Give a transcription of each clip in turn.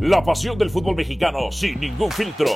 La pasión del fútbol mexicano sin ningún filtro.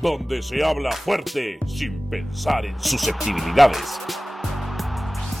Donde se habla fuerte sin pensar en susceptibilidades.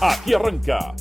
Aquí arranca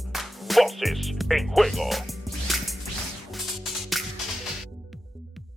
Voces en Juego.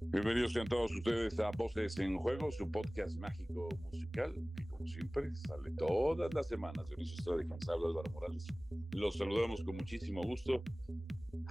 Bienvenidos sean todos ustedes a Voces en Juego, su podcast mágico musical, que como siempre sale todas las semanas. Estrada y Juan Álvaro Morales. Los saludamos con muchísimo gusto.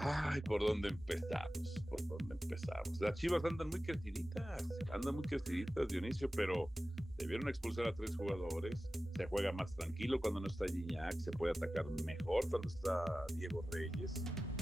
Ay, ¿por dónde empezamos? ¿Por dónde empezamos? Las chivas andan muy creciditas, andan muy creciditas, Dionisio, pero debieron expulsar a tres jugadores. Se juega más tranquilo cuando no está Gignac, se puede atacar mejor cuando está Diego Reyes,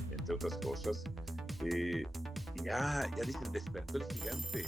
entre otras cosas. Eh, ya, ya dicen, despertó el gigante.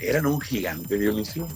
¿Eran un gigante, Dionisio?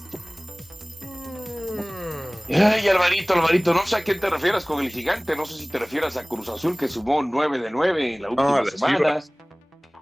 Ay, Alvarito, Alvarito, no sé a qué te refieras con el gigante, no sé si te refieres a Cruz Azul que sumó 9 de 9 en la última semana.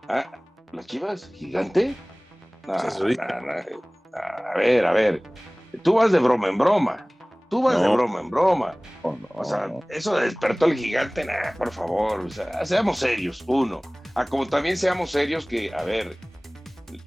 Ah, ¿Las chivas? ¿Gigante? a ver, a ver. Tú vas de broma en broma. Tú vas de broma en broma. o sea, eso despertó el gigante, nah, por favor. O sea, seamos serios, uno. Ah, como también seamos serios que, a ver,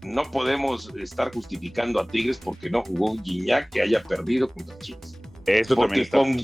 no podemos estar justificando a Tigres porque no jugó Gignac que haya perdido contra Chivas. Eso Porque con,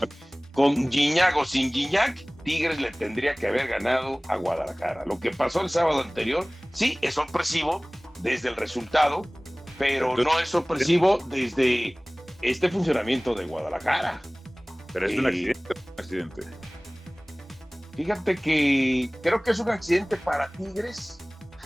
con Gignac o sin Gignac, Tigres le tendría que haber ganado a Guadalajara. Lo que pasó el sábado anterior, sí, es sorpresivo desde el resultado, pero no es sorpresivo desde este funcionamiento de Guadalajara. Pero es un eh, accidente. Fíjate que creo que es un accidente para Tigres,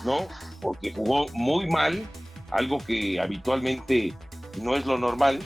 ¿no? Porque jugó muy mal, algo que habitualmente no es lo normal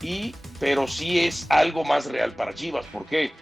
y, pero sí es algo más real para Chivas. ¿Por qué?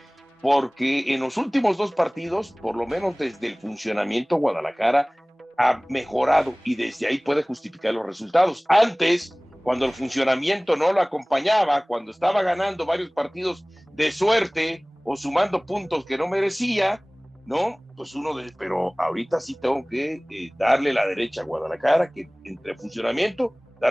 Porque en los últimos dos partidos, por lo menos desde el funcionamiento, Guadalajara ha mejorado y desde ahí puede justificar los resultados. Antes, cuando el funcionamiento no lo acompañaba, cuando estaba ganando varios partidos de suerte o sumando puntos que no merecía, ¿no? Pues uno de, pero ahorita sí tengo que eh, darle la derecha a Guadalajara, que entre funcionamiento da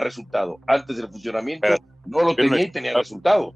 resultado. Antes del funcionamiento no lo tenía y tenía resultado.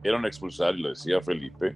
Quieren expulsar, y lo decía Felipe,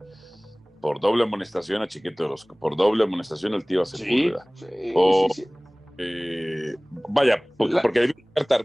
por doble amonestación a Chiquito de los por doble amonestación al tío Sepúlveda. Sí, sí, eh, vaya, porque debían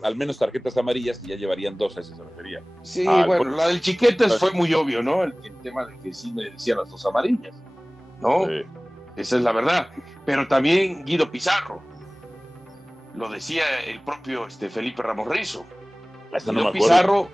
al menos tarjetas amarillas y ya llevarían dos, a esa se refería. Sí, ah, bueno, la del Chiquetes fue muy obvio, ¿no? El, tema de que sí me decían las dos amarillas, ¿no? Esa es la verdad. Pero también Guido Pizarro, lo decía el propio este, Felipe Ramos Rizo. Guido Pizarro,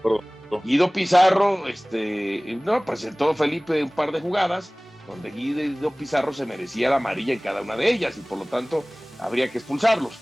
Guido Pizarro, este, no, presentó Felipe un par de jugadas donde Guido Pizarro se merecía la amarilla en cada una de ellas y por lo tanto habría que expulsarlos.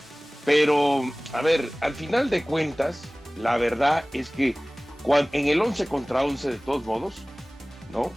Pero, a ver, al final de cuentas, la verdad es que en el 11 contra 11 de todos modos, ¿no?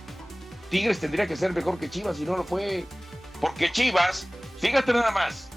Tigres tendría que ser mejor que Chivas y no lo fue. Porque Chivas, fíjate nada más,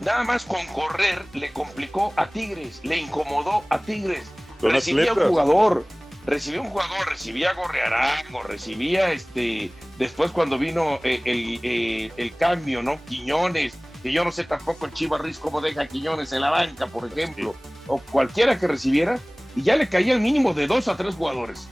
Nada más con correr le complicó a Tigres, le incomodó a Tigres. recibía un jugador, recibía un jugador, recibía a Gorrearán o recibía este. Después, cuando vino eh, el, eh, el, cambio, ¿no? Quiñones, que yo no sé tampoco el Chivas Riz cómo deja Quiñones en la banca, por ejemplo, o cualquiera que recibiera, y ya le caía el mínimo de dos a tres jugadores.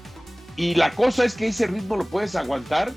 Y la cosa es que ese ritmo lo puedes aguantar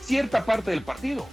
cierta parte del partido.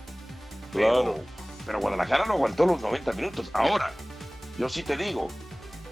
Claro pero Guadalajara no aguantó los 90 minutos. Ahora, yo sí te digo,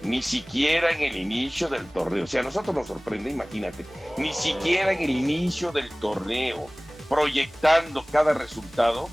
ni siquiera en el inicio del torneo, o sea, a nosotros nos sorprende, imagínate, ni siquiera en el inicio del torneo, proyectando cada resultado,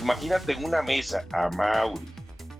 imagínate en una mesa a Mauri,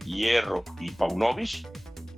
Hierro y Paunovic,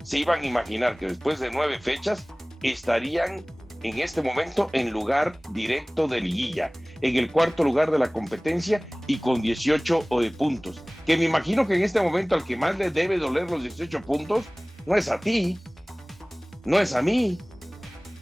se iban a imaginar que después de nueve fechas estarían en este momento en lugar directo de liguilla en el cuarto lugar de la competencia y con 18 eh, puntos. Que me imagino que en este momento al que más le debe doler los 18 puntos no es a ti, no es a mí,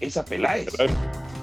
es a Peláez.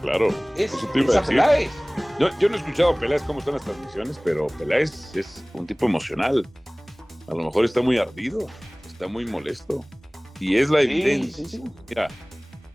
Claro, es, a Peláez. yo no he escuchado a Peláez cómo están las transmisiones, pero Peláez es un tipo emocional. A lo mejor está muy ardido, está muy molesto. Y es la evidencia. Mira,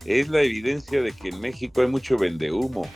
es la evidencia de que en México hay mucho vendehumo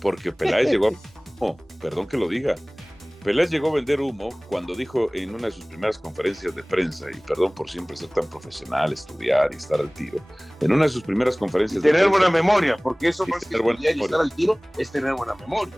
porque Peláez llegó a... perdón que lo diga. Peláez llegó a vender humo cuando dijo en una de sus primeras conferencias de prensa, y perdón por siempre ser tan profesional, estudiar y estar al tiro, en una de sus primeras conferencias de tener buena memoria, porque eso más que estudiar y estar al tiro es tener buena memoria.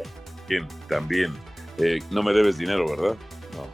Bien, también. Eh, no me debes dinero, ¿verdad? No.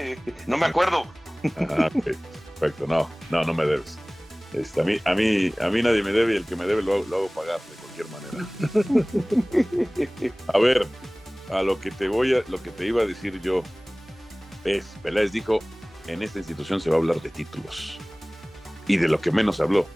no me acuerdo. perfecto. No, no, no me debes. Este, a, mí, a, mí, a mí nadie me debe y el que me debe lo, lo hago pagar de cualquier manera. a ver, a lo que te voy a, lo que te iba a decir yo es, Peláez dijo, en esta institución se va a hablar de títulos. Y de lo que menos habló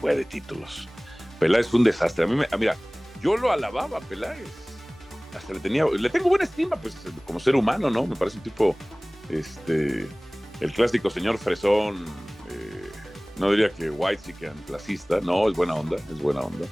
fue de títulos. Peláez fue un desastre. A mí me, ah, mira, yo lo alababa Peláez. Hasta le tenía, le tengo buena estima, pues, como ser humano, ¿no? Me parece un tipo, este, el clásico señor fresón, eh, no diría que white sí que placista, no, es buena onda, es buena onda.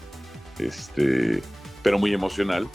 Este, pero muy emocional.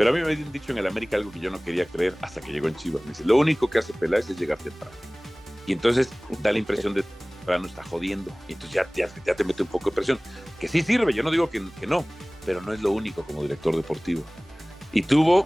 Pero a mí me habían dicho en el América algo que yo no quería creer hasta que llegó en Chivas. Me dice, lo único que hace Peláez es llegar temprano. Y entonces da la impresión de que temprano está jodiendo. Y entonces ya, ya, te mete un poco de presión. Que sí sirve, yo no digo que, que no, pero no es lo único como director deportivo. Y tuvo,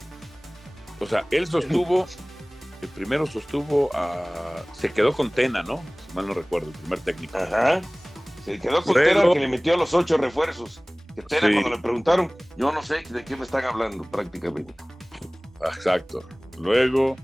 o sea, él sostuvo, el primero sostuvo a, se quedó con Tena, ¿no? Si mal no recuerdo, el primer técnico. Ajá. Se quedó con Tena que le metió los ocho refuerzos. Que Tena cuando le preguntaron, yo no sé de qué me están hablando prácticamente. Exacto. Luego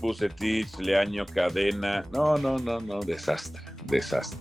Pusetich, Leaño, Cadena. No, no, no, no, desastre, desastre.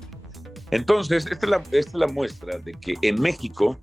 Entonces, esta es, la, esta es la muestra de que en México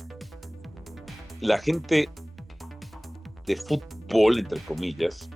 la gente de fútbol, entre comillas,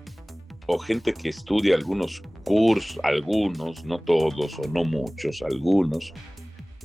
o gente que estudia algunos cursos, algunos, no todos o no muchos, algunos,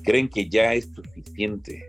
creen que ya es suficiente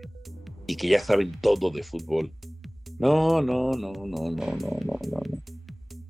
y que ya saben todo de fútbol. No, no, no, no, no, no, no, no.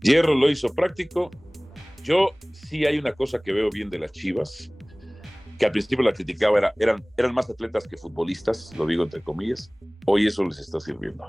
Hierro lo hizo práctico. Yo sí hay una cosa que veo bien de las Chivas, que al principio la criticaba, era, eran, eran más atletas que futbolistas, lo digo entre comillas. Hoy eso les está sirviendo.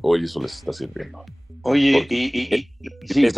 Hoy eso les está sirviendo. Oye, Porque y, y, y sí,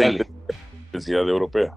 intensidad europea.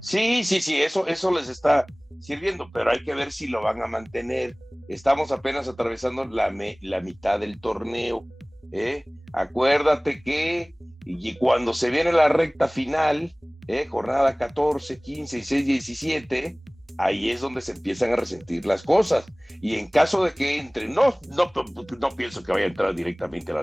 Sí, sí, sí, eso, eso les está sirviendo, pero hay que ver si lo van a mantener. Estamos apenas atravesando la, la mitad del torneo. ¿eh? Acuérdate que y cuando se viene la recta final, ¿eh? jornada 14, 15, 16, 17, ahí es donde se empiezan a resentir las cosas. Y en caso de que entre, no, no, no pienso que vaya a entrar directamente a la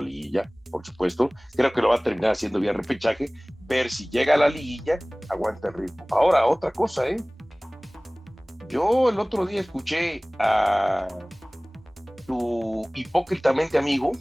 liguilla, por supuesto, creo que lo va a terminar haciendo vía repechaje, ver si llega a la liguilla, aguanta el ritmo. Ahora, otra cosa, ¿eh? Yo el otro día escuché a tu hipócritamente amigo,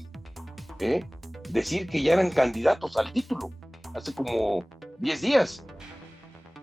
¿eh? decir que ya eran candidatos al título hace como 10 días.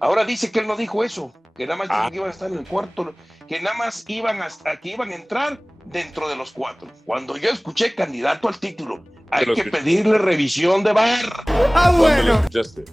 Ahora dice que él no dijo eso, que nada más ah. que iban a estar en el cuarto, que nada más iban a, que iban a entrar dentro de los cuatro. Cuando yo escuché candidato al título, hay que pedirle revisión de bar. Ah, ¿Dónde lo escuchaste?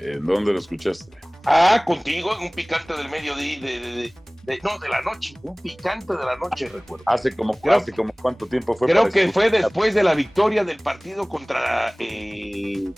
¿En dónde lo escuchaste? Ah, contigo, en un picante del mediodía, de, de, no, de la noche, un picante de la noche, recuerdo. Hace como, hace como cuánto tiempo fue. Creo que fue después de la victoria del partido contra eh,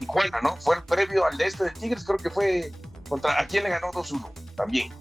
Tijuana, ¿no? Fue el previo al de este de Tigres, creo que fue contra, ¿a quién le ganó 2-1? También.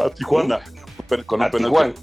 A Tijuana. Con un Tijuana.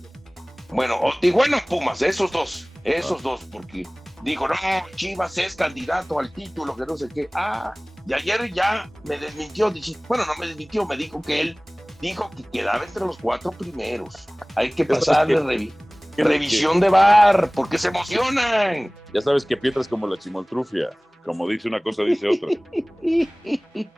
Bueno, o Tijuana Pumas, esos dos, esos dos, porque dijo, no, Chivas es candidato al título, que no sé qué. Ah, y ayer ya me desmintió, bueno, no me desmintió, me dijo que él dijo que quedaba entre los cuatro primeros. Hay que pasarle revisión de bar, porque se emocionan. Ya sabes que Pietra es como la chimoltrufia, como dice una cosa, dice otra.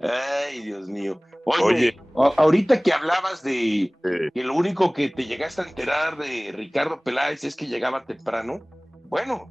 Ay, Dios mío. Oye, ahorita que hablabas de que lo único que te llegaste a enterar de Ricardo Peláez es que llegaba temprano, bueno,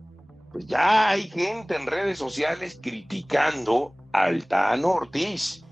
pues ya hay gente en redes sociales criticando al Tano Ortiz,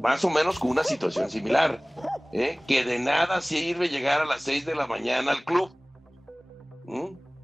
más o menos con una situación similar, ¿eh? que de nada sirve llegar a las 6 de la mañana al club.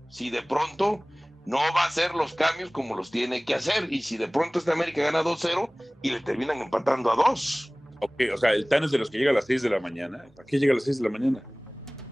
Si de pronto no va a hacer los cambios como los tiene que hacer. Y si de pronto esta América gana 2-0 y le terminan empatando a 2. Ok, o sea, el Tano es de los que llega a las 6 de la mañana. ¿Para qué llega a las 6 de la mañana?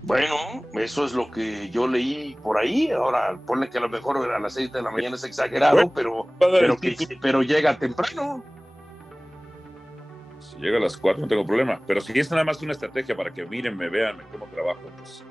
Bueno, eso es lo que yo leí por ahí. Ahora, ponle que a lo mejor a las 6 de la mañana es exagerado, pero, pero, pero llega temprano. Llega a las 4 no tengo problema. Pero si es nada más una estrategia para que miren, me vean cómo trabajo, pues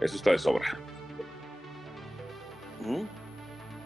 eso está de sobra. ¿Mm?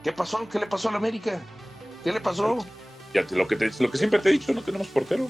¿Qué pasó? ¿Qué le pasó a la América? ¿Qué le pasó? Ya lo, que lo que siempre te he dicho, no tenemos portero.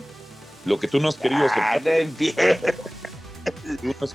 Lo que tú no has querido hacer.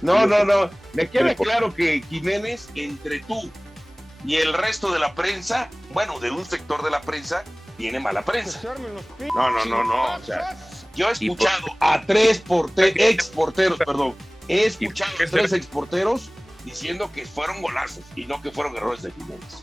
no, no, no. Me queda claro que Jiménez, entre tú y el resto de la prensa, bueno, de un sector de la prensa, tiene mala prensa. No, no, no, no. O sea, Yo he escuchado a tres ex porteros, perdón, he escuchado a tres ex porteros diciendo que fueron golazos y no que fueron errores de Jiménez.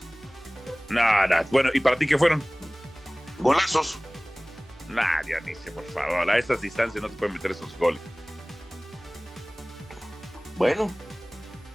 Nada, bueno, ¿y para ti qué fueron? Golazos. Nah, Dionisio, por favor, a estas distancias no te pueden meter esos goles. Bueno,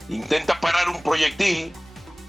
intenta parar un proyectil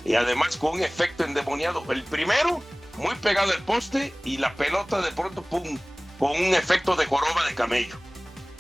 y además con un efecto endemoniado. El primero, muy pegado al poste y la pelota de pronto, pum, con un efecto de joroba de camello.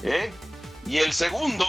¿eh? Y el segundo,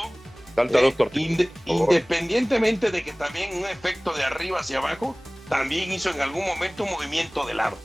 eh, independientemente de que también un efecto de arriba hacia abajo, también hizo en algún momento un movimiento de lado.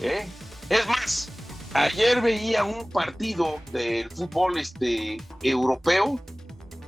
¿eh? Es más, ayer veía un partido del fútbol este, europeo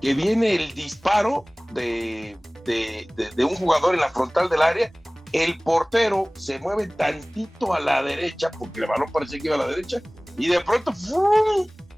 que viene el disparo de, de, un jugador en la frontal del área, el portero se mueve tantito a la derecha, porque el balón parecía que iba a la derecha, y de pronto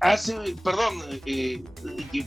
hace, perdón, eh,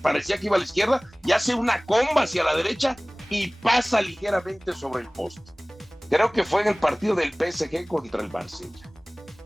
parecía que iba a la izquierda, y hace una comba hacia la derecha y pasa ligeramente sobre el poste. Creo que fue en el partido del PSG contra el Barcelona.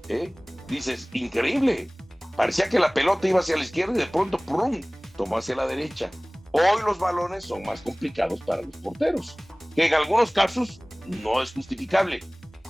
¿Eh? Dices, increíble. Parecía que la pelota iba hacia la izquierda y de pronto, ¡prum! tomó hacia la derecha. Hoy los balones son más complicados para los porteros, que en algunos casos no es justificable,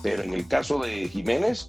pero en el caso de Jiménez,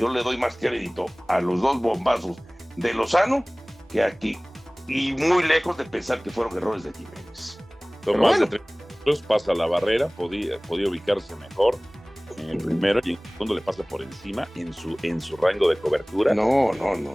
yo le doy más crédito a los dos bombazos de Lozano que aquí, y muy lejos de pensar que fueron errores de Jiménez. Tomás de tres pasa la barrera, podía, podía ubicarse mejor en el primero y en el segundo le pasa por encima en su, en su rango de cobertura. No, no, no.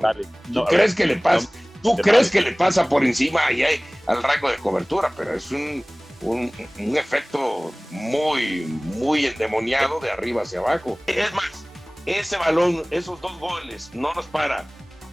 ¿Tú crees que le pasa? ¿Tú crees que le pasa por encima ahí al rango de cobertura? Pero es un, un, efecto muy, muy endemoniado de arriba hacia abajo. Es más, ese balón, esos dos goles, no nos para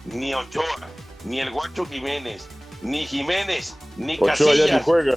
ni Ochoa, ni el Guacho Jiménez, ni Jiménez, ni Ochoa Casillas. ya ni juega.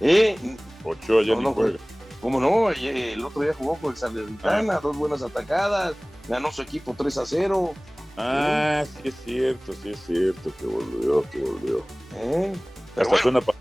¿Eh? Ochoa ya no, juega. ¿Cómo no? El otro día jugó con el Salernitana, ah. dos buenas atacadas, ganó su equipo 3 a 0. Ah, sí es cierto, sí es cierto que volvió, que volvió. ¿Eh?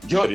yo,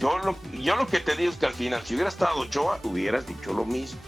yo, lo, yo lo que te digo es que al final, si hubiera estado Ochoa, hubieras dicho lo mismo.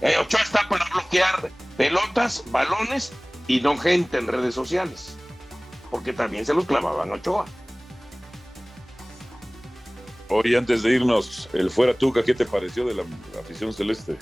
Eh, Ochoa está para bloquear pelotas, balones y no gente en redes sociales. Porque también se los clavaban Ochoa. Hoy, antes de irnos, el fuera Tuca, ¿qué te pareció de la, afición celeste?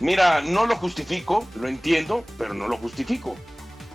Mira, no lo justifico, lo entiendo, pero no lo justifico.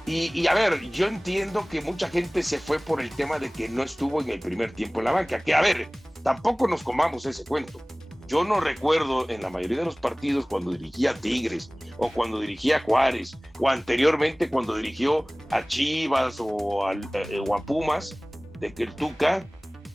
Y, a ver, yo entiendo que mucha gente se fue por el tema de que no estuvo en el primer tiempo en la banca. Que a ver, tampoco nos comamos ese cuento. Yo no recuerdo en la mayoría de los partidos cuando dirigía Tigres o cuando dirigía Juárez o anteriormente cuando dirigió a Chivas o, eh, o a Pumas, de que el Tuca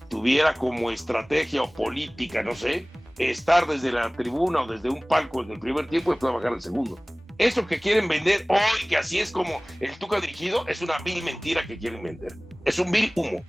tuviera como estrategia o política, no sé, estar desde la tribuna o desde un palco en el primer tiempo y después bajar el segundo. Eso que quieren vender hoy, que así es como el Tuca dirigido, es una vil mentira que quieren vender. Es un vil humo.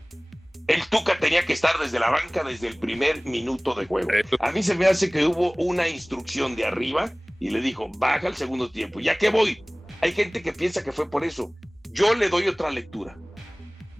El Tuca tenía que estar desde la banca desde el primer minuto de juego. A mí se me hace que hubo una instrucción de arriba y le dijo, baja el segundo tiempo. ¿Ya que voy? Hay gente que piensa que fue por eso. Yo le doy otra lectura.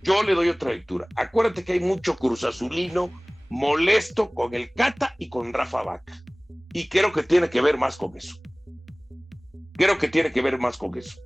Yo le doy otra lectura. Acuérdate que hay mucho cruzazulino molesto con el Cata y con Rafa Vaca. Y creo que tiene que ver más con eso. Creo que tiene que ver más con eso.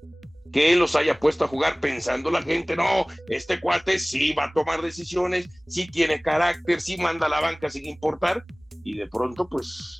Que los haya puesto a jugar pensando la gente, no, este cuate sí va a tomar decisiones, sí tiene carácter, sí manda a la banca sin importar. Y de pronto, pues,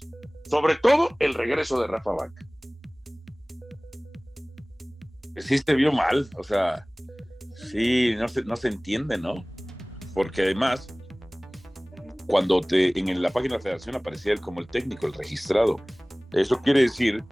sobre todo el regreso de Rafa Vaca. Sí se vio mal, o sea, Sí, no se, no se entiende, ¿no? Porque además, cuando te en la página de la federación aparecía él como el técnico, el registrado. Eso quiere decir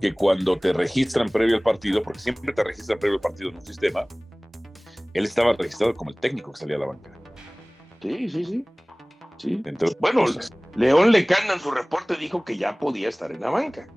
que cuando te registran previo al partido, porque siempre te registran previo al partido en un sistema, él estaba registrado como el técnico que salía a la banca. Sí, sí, sí. sí. bueno, León Lecana en su reporte dijo que ya podía estar en la banca.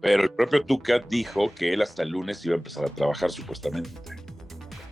Pero el propio Tuca dijo que él hasta el lunes iba a empezar a trabajar supuestamente.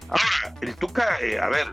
Ahora, el Tuca, eh, a ver,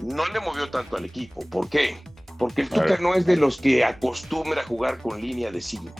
no le movió tanto al equipo. ¿Por qué? Porque el Tuca no es de los que acostumbra a jugar con línea de 5.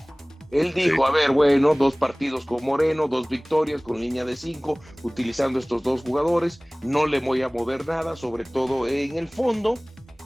Él dijo, a ver, bueno, dos partidos con Moreno, dos victorias con línea de 5, utilizando estos dos jugadores, no le voy a mover nada, sobre todo en el fondo,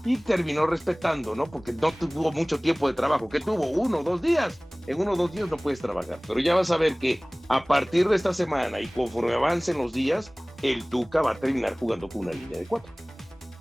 y terminó respetando, ¿no? Porque no tuvo mucho tiempo de trabajo, que tuvo uno o dos días. En uno o dos días no puedes trabajar, pero ya vas a ver que a partir de esta semana y conforme avancen los días, el Tuca va a terminar jugando con una línea de cuatro.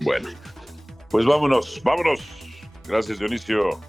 Bueno, pues vámonos, vámonos. Gracias, Dionisio.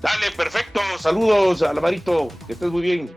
Dale, perfecto. Saludos, Alvarito. Que estés muy bien.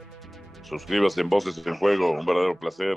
Suscríbase en Voces en Juego. Un verdadero placer.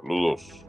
Saludos.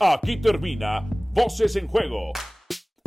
Aquí termina Voces en Juego.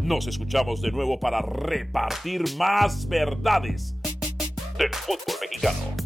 Nos escuchamos de nuevo para repartir más verdades del fútbol mexicano.